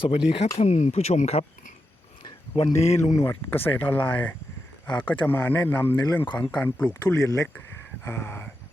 สวัสดีครับท่านผู้ชมครับ วันนี้ลุงหนวดเกษตรออนไลน์ก็จะมาแนะนำในเรื่องของการปลูกทุเรียนเล็ก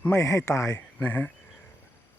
ไม่ให้ตายนะฮะ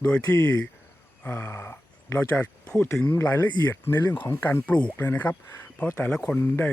โดยที่เราจะพูดถึงรายละเอียดในเรื่องของการปลูกเลยนะครับ เพราะแต่ละคนได้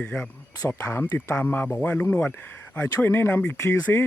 สอบถามติดตามมาบอกว่าลุงหนวดช่วยแนะนำอีกทีซิ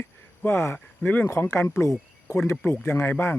ว่าในเรื่องของการปลูกควรจะปลูกยังไงบ้าง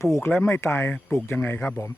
ปลูกและไม่ตายปลูกยังไงครับผม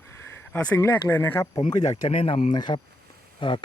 สิ่งแรกเลยนะครับ ผมก็อยากจะแนะนำนะครับ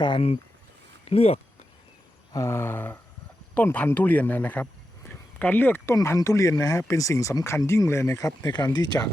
การเลือกอต้นพันธุ์ทุเรียนนะครับ การเลือกต้นพันธุ์ทุเรียนนะฮะเป็นสิ่งสำคัญยิ่งเลยนะครับ ในการที่จะ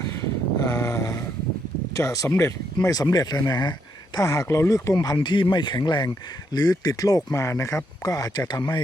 จะสำเร็จไม่สำเร็จนะฮะถ้าหากเราเลือกต้นพันธุ์ที่ไม่แข็งแรงหรือติดโรคมานะครับ ก็อาจจะทำให้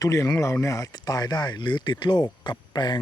ทุเรียนของเราเนี่ยตายได้หรือติดโรคกับแปลง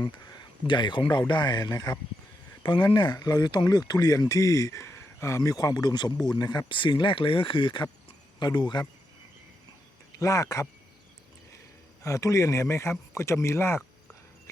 ใหญ่ของเราได้นะครับ เพราะงั้นเนี่ยเราจะต้องเลือกทุเรียนที่ มีความอุดมสมบูรณ์นะครับ สิ่งแรกเลยก็คือครับเราดูครับรากครับทุเรียนเห็นไหมครับ ก็จะมีราก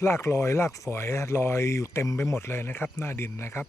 รากลอยรากฝอยลอยอยู่เต็มไปหมดเลยนะครับ หน้าดินนะครับ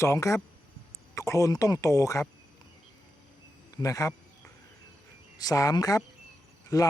สองครับ โคลนต้องโตครับนะครับสามครับล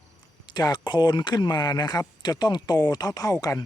ำจากโคลนขึ้นมานะครับ จะต้องโตเท่า ๆกัน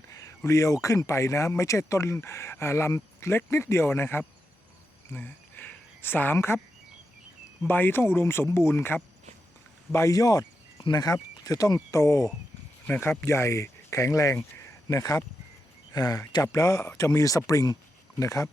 เรียวขึ้นไปนะ ไม่ใช่ต้นลำเล็กนิดเดียวนะครับ นะสามครับ ใบต้องอุดมสมบูรณ์ครับ ใบยอดนะครับ จะต้องโตนะครับ ใหญ่แข็งแรงนะครับจับแล้วจะมีสปริงนะครับ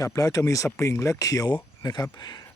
จับแล้วจะมีสปริงและเขียวนะครับ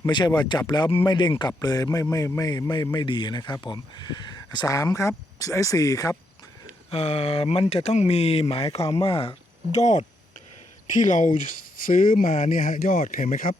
ไม่ใช่ว่าจับแล้วไม่เด้งกลับเลยไม่ไม่ไม่ไม่ไม่ดีนะครับผมสามครับไอ้สี่ครับมันจะต้องมีหมายความว่ายอด ที่เราซื้อมาเนี่ยฮะยอดเห็นไหมครับ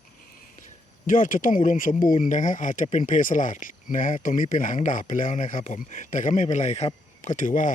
ยอดจะต้องอุดมสมบูรณ์นะฮะอาจจะเป็นเพสลัดนะฮะตรงนี้เป็นหางดาบไปแล้วนะครับ ผมแต่ก็ไม่เป็นไรครับ ก็ถือว่า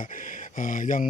ยัง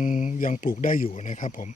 ยังปลูกได้อยู่นะครับผม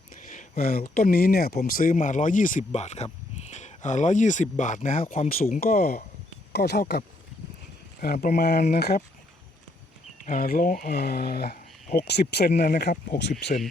ต้นนี้เนี่ยผมซื้อมา 120 บาทครับอ่า120 บาทนะฮะความสูงก็ก็เท่ากับประมาณนะครับอ่าโลอ่า60เซนนะครับ60เซน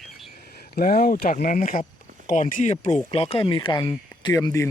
แล้วจากนั้นนะครับ ก่อนที่จะปลูกเราก็มีการเตรียมดิน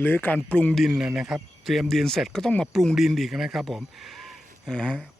หรือการปรุงดินนะครับ เตรียมดินเสร็จก็ต้องมาปรุงดินอีกนะครับผม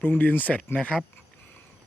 ปรุงดินเสร็จนะครับ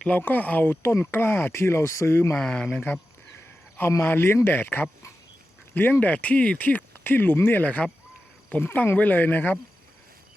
เราก็เอาต้นกล้าที่เราซื้อมานะครับ เอามาเลี้ยงแดดครับ เลี้ยงแดดที่ที่ที่หลุมเนี่ยแหละครับ ผมตั้งไว้เลยนะครับ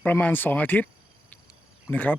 ประมาณ 2 อาทิตย์นะครับ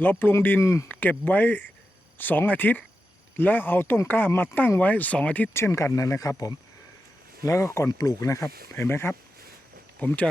เราปรุงดินเก็บไว้สองอาทิตย์ แล้วเอาต้นกล้ามาตั้งไว้สองอาทิตย์เช่นกันนะครับผมแล้วก็ก่อนปลูกนะครับเห็นไหมครับ ผมจะ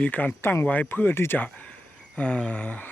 มีการตั้งไว้เพื่อที่จะ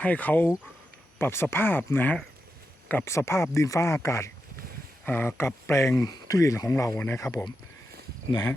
ให้เขาปรับสภาพนะฮะกับสภาพดินฟ้าอากาศกับแปลงทุเรียนของเรานะครับผมนะฮะ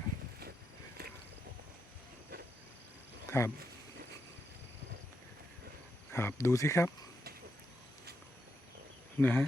ครับครับดูสิครับนะฮะ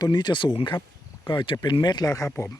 ต้นนี้จะสูงครับ ก็จะเป็นเม็ดแล้วครับผม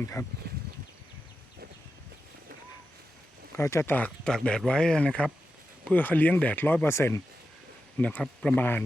นะครับ ก็จะตากตากแดดไว้นะครับ เพื่อเลี้ยงแดดร้อยเปอร์เซ็นต์นะครับ ประมาณ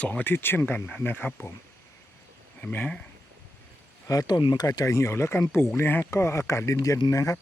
สองอาทิตย์เช่นกันนะครับผมเห็นไหมฮะแล้วต้นมันก็จะเหี่ยวแล้วการปลูกเนี่ยฮะก็อากาศเย็นๆนะครับ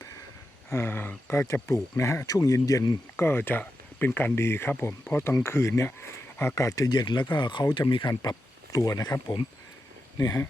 ก็จะปลูกนะฮะช่วงเย็นๆก็จะเป็นการดีครับผมเพราะตอนคืนเนี่ยอากาศจะเย็นแล้วก็เขาจะมีการปรับ ตัวนะครับผมนี่ฮะ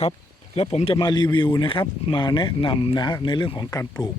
ครับแล้วผมจะมารีวิวนะครับมาแนะนำนะฮะในเรื่องของการปลูก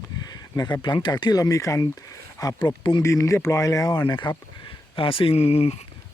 นะครับ หลังจากที่เรามีการปรับปรุงดินเรียบร้อยแล้วนะครับสิ่ง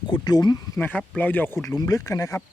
ขุดหลุมนะครับ เราอย่าขุดหลุมลึกกันนะครับ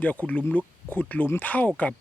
อย่าขุดหลุมลึกขุดหลุมเท่ากับ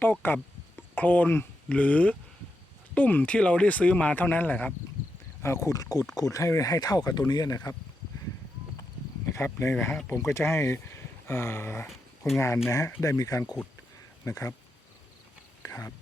เท่ากับโคลนหรือตุ้มที่เราได้ซื้อมาเท่านั้นแหละครับ ขุดขุดขุดให้ให้เท่ากับตัวนี้นะครับนะครับนี่นะฮะผมก็จะให้คนงานนะฮะได้มีการขุดนะครับครับ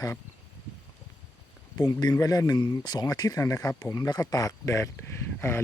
ครับปลูกดินไว้แล้วหนึ่งสองอาทิตย์นะครับ ผมแล้วก็ตากแดด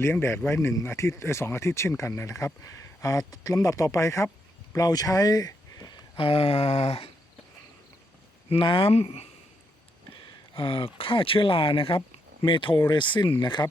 เลี้ยงแดดไว้หนึ่งอาทิตย์สองอาทิตย์เช่นกันนะครับลำดับต่อไปครับ เราใช้น้ำ ฆ่าเชื้อรานะครับเมโทเรซินนะครับ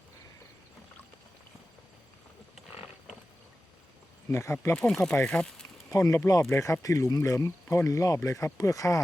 นะครับแล้วพ่นเข้าไปครับพ่นรอบๆเลยครับที่หลุมเหลิมพ่นรอบเลยครับ เพื่อฆ่า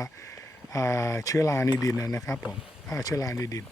เชื้อราในดินนะครับผมฆ่าเชื้อราในดิน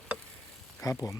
ครับผม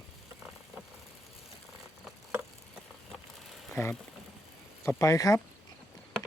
ครับต่อไปครับ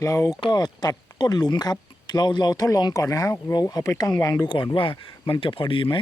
เราก็ตัดก้นหลุมครับ เราเราทดลองก่อนนะฮะเราเอาไปตั้งวางดูก่อนว่ามันจะพอดีไหม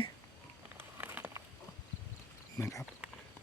นะครับ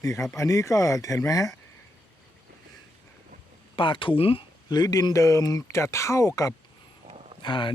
นี่ครับ อันนี้ก็เห็นไหมฮะ ปากถุงหรือดินเดิมจะเท่ากับ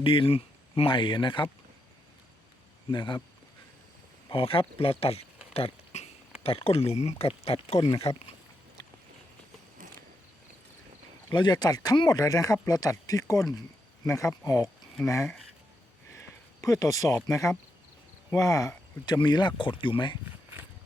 ดินใหม่นะครับนะครับ พอครับเราตัดตัดตัดก้นหลุมกับตัดก้นนะครับ เราจะตัดทั้งหมดเลยนะครับ เราตัดที่ก้นนะครับออกนะฮะเพื่อตรวจสอบนะครับ ว่าจะมีรากขดอยู่ไหม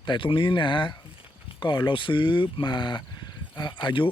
แต่ตรงนี้นะฮะก็เราซื้อมาอายุ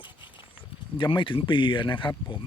ยังไม่ถึงปีนะครับ ผม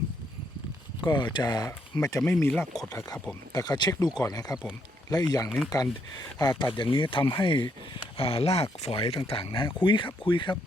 ก็จะมันจะไม่มีรากขดครับผมแต่ก็เช็คดูก่อนนะครับผมและอีกอย่างหนึงการตัดอย่างนี้ทำให้รากฝอยต่างๆ นะคุยครับคุยครับ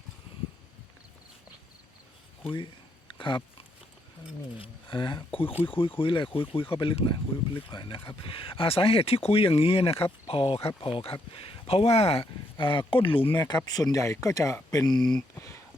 คุยครับ นะฮะคุยคุยคุยคุยเลยคุยคุยเข้าไปลึกหน่อยคุยไปลึกหน่อยนะครับาสาเหตุที่คุยอย่างนี้นะครับ พอครับพอครับ เพราะว่าก้นหลุมนะครับส่วนใหญ่ก็จะเป็น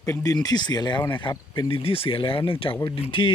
เป็นดินที่เสียแล้วนะครับ เป็นดินที่เสียแล้ว เนื่องจากว่าดินที่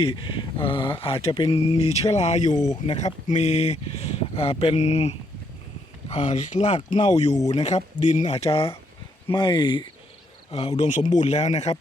อาจจะเป็นมีเชื้อราอยู่นะครับ มีเป็นรากเน่าอยู่นะครับ ดินอาจจะไม่อุดมสมบูรณ์แล้วนะครับ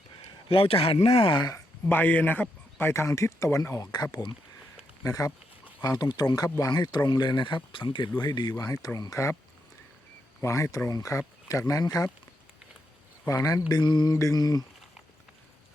เราจะหันหน้าใบนะครับ ไปทางทิศตะวันออกครับผมนะครับวางตรงๆครับวางให้ตรงเลยนะครับ สังเกตดูให้ดีวางให้ตรงครับ วางให้ตรงครับ จากนั้นครับ วางนั้นดึงดึง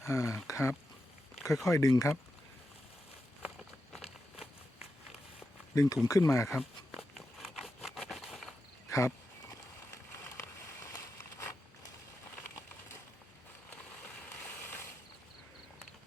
อ่าครับ ค่อยๆดึงครับ ดึงถุงขึ้นมาครับครับ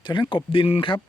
จากนั้นกบดินครับ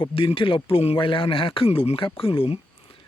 กบดินที่เราปรุงไว้แล้วนะฮะครึ่งหลุมครับครึ่งหลุม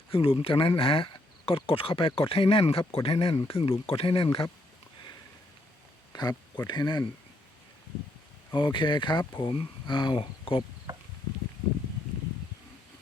ครึ่งหลุมจากนั้นนะฮะกดกดเข้าไปกดให้แน่นครับ กดให้แน่น ครึ่งหลุมกดให้แน่นครับ ครับ กดให้แน่น โอเคครับ ผมเอากบ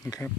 นะครับ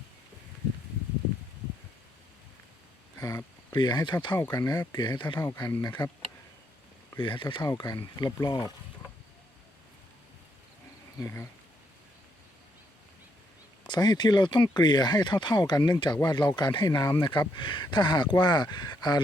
ครับเกลี่ยให้เท่าๆกันนะครับ เกลี่ยให้เท่าๆกันนะครับ เกลี่ยให้เท่าๆกัน รอบๆนะครับาเหตุที่เราต้องเกลี่ยให้เท่า ๆกันเนื่องจากว่าเราการให้น้ำนะครับ ถ้าหากว่า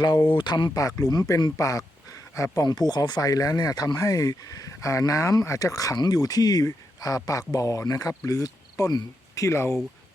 เราทำปากหลุมเป็นปากป่องภูเขาไฟแล้วเนี่ยทำให้น้ำอาจจะขังอยู่ที่ปากบ่อนะครับ หรือต้นที่เรา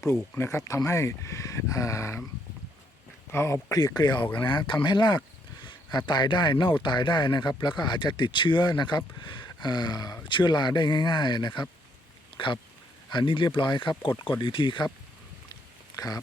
ปลูกนะครับทำให้เอาเอาเคลียร์เกลี่ยออกนะฮะทำให้รากตายได้เน่าตายได้นะครับ แล้วก็อาจจะติดเชื้อนะครับเชื้อราได้ง่าย ๆนะครับครับ อันนี้เรียบร้อยครับ กดกดอีกทีครับครับ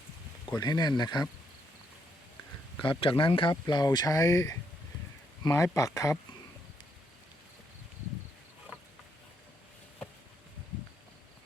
กดให้แน่นนะครับ ครับจากนั้นครับเราใช้ไม้ปักครับ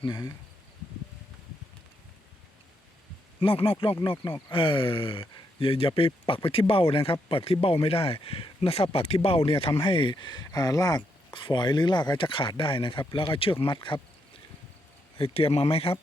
นะฮะนอกนอกนอกนอกนอกเอออย่าอย่าไปปักไปที่เบ้านะครับ ปักที่เบ้าไม่ได้นะถ้าปักที่เบ้าเนี่ยทำให้อ่ารากฝอยหรือรากอาจจะขาดได้นะครับ แล้วก็เชือกมัดครับ เตรียมมาไหมครับ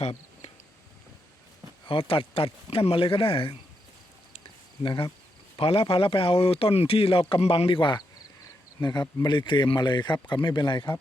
ครับเอาตัดตัดนั่นมาเลยก็ได้นะครับพอแล้วพอแล้วไปเอาต้นที่เรากำบังดีกว่านะครับไม่ได้เตรียมมาเลยครับ ก็ไม่เป็นไรครับ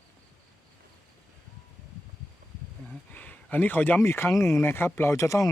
อันนี้ขอย้ำอีกครั้งหนึ่งนะครับ เราจะต้อง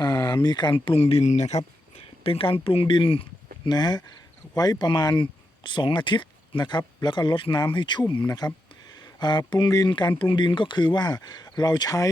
อมีการปรุงดินนะครับ เป็นการปรุงดินนะฮะไว้ประมาณ 2 อาทิตย์นะครับ แล้วก็ลดน้ำให้ชุ่มนะครับ ปรุงดินการปรุงดินก็คือว่าเราใช้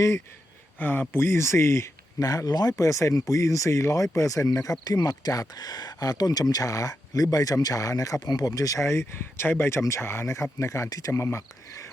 ปุ๋ยอินทรีย์นะฮะร้อยเปอร์เซ็นต์ปุ๋ยอินทรีย์ร้อยเปอร์เซ็นต์นะครับที่หมักจากต้นชำฉาหรือใบชำฉานะครับของผมจะใช้ใช้ใบชำฉานะครับในการที่จะมาหมัก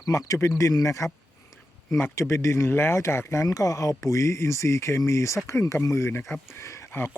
หมักจะเป็นดินนะครับ หมักจะเป็นดินแล้วจากนั้นก็เอาปุ๋ยอินทรีย์เคมีสักครึ่งกำมือนะครับ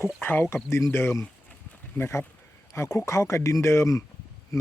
คลุกเคล้ากับดินเดิมนะครับคลุกเคล้ากับดินเดิม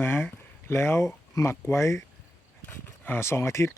นะฮะแล้วหมักไว้ สองอาทิตย์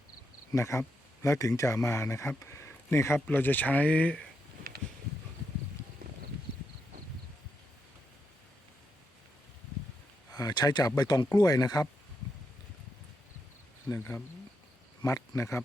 นะครับ แล้วถึงจะมานะครับนี่ครับเราจะใช้ใช้จากใบตองกล้วยนะครับนะครับ มัดนะครับ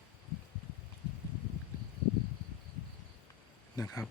นะครับ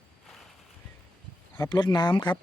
ครับลดน้ำครับ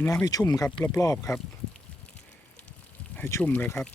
รดน้ำให้ชุ่มครับรอบๆครับ ให้ชุ่มเลยครับ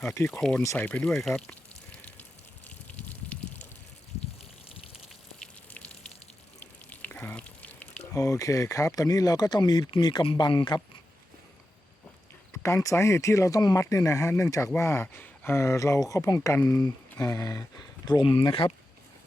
อ่าที่โคลนใส่ไปด้วยครับ ครับ โอเคครับ ตอนนี้เราก็ต้องมีมีกำบังครับ การสาเหตุที่เราต้องมัดเนี่ยนะฮะเนื่องจากว่าเเราก็ป้องกันลมนะครับ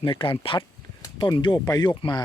ในการพัดต้นโยกไปโยกมา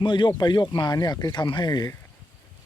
เมื่อโยกไปโยกมาเนี่ยก็ทำให้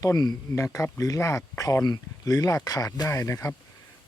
ต้นนะครับหรือรากคลอนหรือรากขาดได้นะครับ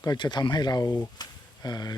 ก็จะทำให้เราเอ่อ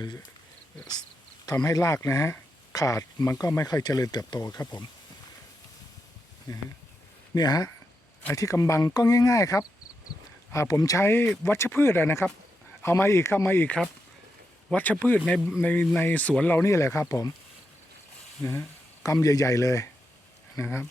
ทำให้รากนะฮะขาดมันก็ไม่ค่อยเจริญเติบโตครับผมเนี่ยฮะไอ้ที่กำบังก็ง่าย ๆครับผมใช้วัชพืชนะครับ เอามาอีกครับมาอีกครับ วัชพืชในในในสวนเรานี่แหละครับผมนะฮะกำใหญ่ ๆเลยนะครับ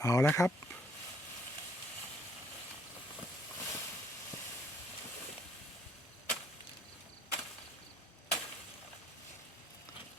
เอาแล้วครับ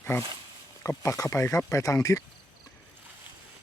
ครับ ก็ปักเข้าไปครับไปทางทิศ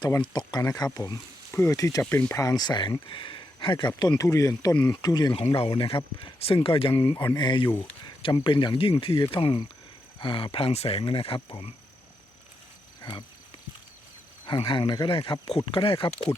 ตะวันตกกันนะครับผมเพื่อที่จะเป็นพรางแสงให้กับต้นทุเรียนต้นทุเรียนของเรานะครับ ซึ่งก็ยังอ่อนแออยู่จำเป็นอย่างยิ่งที่จะต้องอพรางแสงนะครับผมครับ ห่างๆหน่อยก็ได้ครับ ขุดก็ได้ครับ ขุด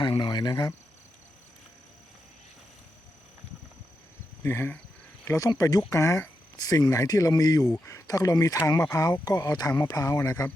ห่างๆหน่อยนะครับนี่ฮะเราต้องประยุกต์นะฮะสิ่งไหนที่เรามีอยู่ ถ้าเรามีทางมะพร้าวก็เอาทางมะพร้าวนะครับ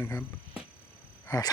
นะครับ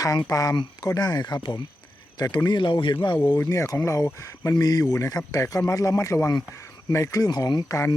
ทางปาล์มก็ได้ครับผม แต่ตัวนี้เราเห็นว่าโอ้เนี่ยของเรามันมีอยู่นะครับ แต่ก็มัดระมัดระวังในเรื่องของการ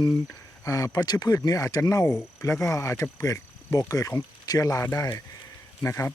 พัชพืชเนี้อาจจะเน่า แล้วก็อาจจะเกิดโบกเกิดของเชื้อราได้ นะครับ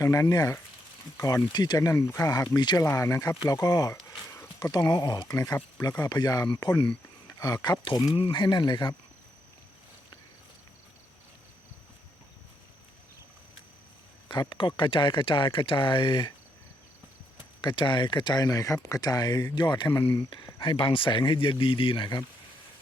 ดังนั้นเนี่ยก่อนที่จะนั่นถ้าหากมีเชื้อรานะครับ เราก็ก็ต้องเอาออกนะครับ แล้วก็พยายามพ่นคับถมให้แน่นเลยครับครับก็กระจายกระจายกระจาย กระจายกระจายหน่อยครับ กระจายยอดให้มันให้บางแสงให้ดีดีๆหน่อยครับ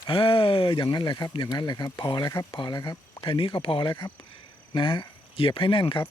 เอออย่างนั้นแหละครับ อย่างนั้นแหละครับ พอแล้วครับ พอแล้วครับแค่นี้ก็พอแล้วครับ นะฮะเหยียบให้แน่นครับ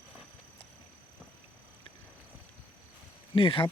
นี่ครับ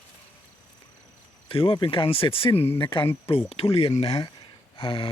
ถือว่าเป็นการเสร็จสิ้นในการปลูกทุเรียนนะฮะ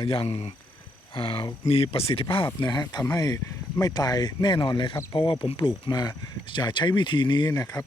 อย่างมีประสิทธิภาพนะฮะทำให้ไม่ตายแน่นอนเลยครับ เพราะว่าผมปลูกมาจะใช้วิธีนี้นะครับ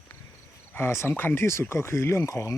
สำคัญที่สุดก็คือเรื่องของ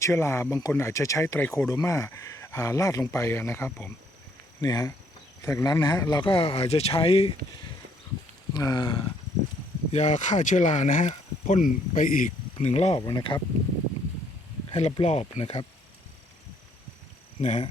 เชื้อราบางคนอาจจะใช้ไตรโคโดมาลาดลงไปนะครับผมนี่ฮะจากนั้นนะฮะเราก็อาจจะใช้ยาฆ่าเชื้อรานะฮะพ่นไปอีก หนึ่งรอบนะครับ ให้รอบๆนะครับนะฮะ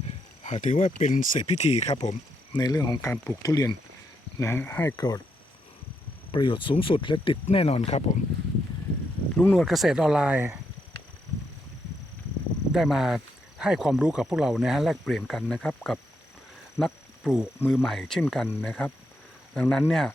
ถือว่าเป็นเสร็จพิธีครับผมในเรื่องของการปลูกทุเรียนนะฮะให้เกิดประโยชน์สูงสุดและติดแน่นอนครับผมลุงนวดเกษตรออนไลน์ ได้มาให้ความรู้กับพวกเรานะฮะแลกเปลี่ยนกันนะครับกับนักปลูกมือใหม่เช่นกันนะครับ ดังนั้นเนี่ย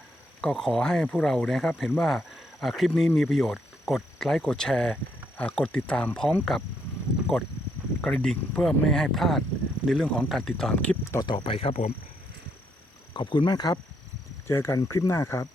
ก็ขอให้พวกเรานะครับเห็นว่าอ่าคลิปนี้มีประโยชน์ กดไลค์กดแชร์ กดติดตามพร้อมกับกดกระดิ่งเพื่อไม่ให้พลาดในเรื่องของการติดตามคลิปต่อๆไปครับผม ขอบคุณมากครับ เจอกันคลิปหน้าครับ